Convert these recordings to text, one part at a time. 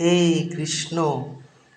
হে কৃষ্ণ,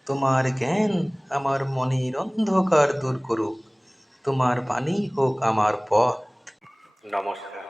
তোমার জ্ঞান আমার মনের অন্ধকার দূর করুক, তোমার বাণী হোক আমার পথ। নমস্কার।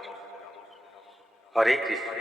হরে কৃষ্ণ।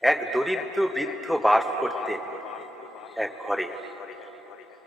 এক দরিদ্র বৃদ্ধ বাস করতেন এক ঘরে,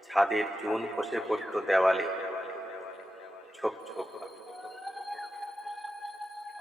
ছাদের চুন খসে পড়তো দেওয়ালে। ছোপ ছোপ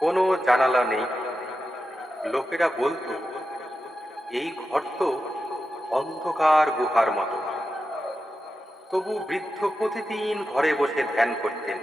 কোনো জানালা নেই। লোকেরা বলতো এই ঘর তো অন্ধকার গুহার মতো। তবু বৃদ্ধ প্রতিদিন ঘরে বসে ধ্যান করতেন।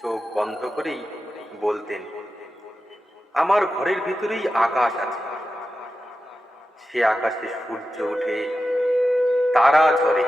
চোখ বন্ধ করেই বলতেন, আমার ঘরের ভিতরেই আকাশ আছে। সে আকাশে সূর্য ওঠে, তারা ঝরে।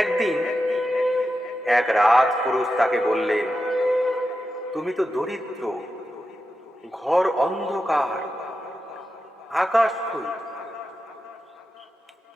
একদিন এক রাজ পুরুষ তাকে বললেন, তুমি তো দরিদ্র, ঘর অন্ধকার। আকাশ কই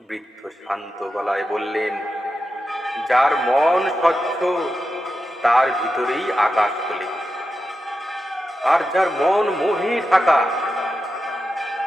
বৃদ্ধ শান্ত গলায় বললেন, যার মন স্বচ্ছ, তার ভিতরেই আকাশ খোলে। আর যার মন মোহে ঢাকা,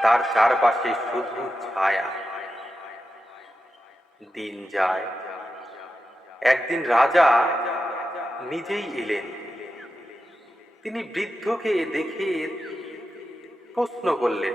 তার চারপাশে শুধু ছায়া। দিন যায়, একদিন রাজা নিজেই এলেন। তিনি বৃদ্ধকে দেখে প্রশ্ন করলেন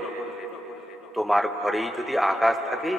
তোমার ঘরেই যদি আকাশ থাকে,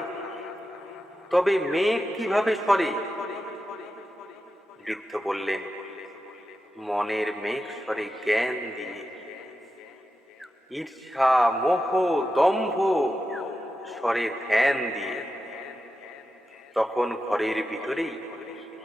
তবে মেঘ কীভাবে সরে? বৃদ্ধ বললেন, মনের মেঘ সরে জ্ঞান দিয়ে ঈর্ষা, মোহ, দম্ভ সরে ধ্যান দিয়ে। তখন ঘরের ভিতরেই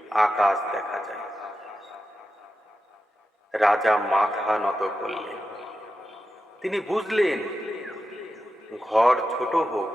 আকাশ দেখা যায়। রাজা মাথা নত করলেন। তিনি বুঝলেন ঘর ছোট হোক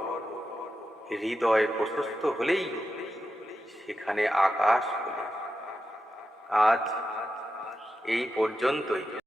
হৃদয় প্রশস্ত হলেই সেখানে আকাশ আজ এই পর্যন্তই।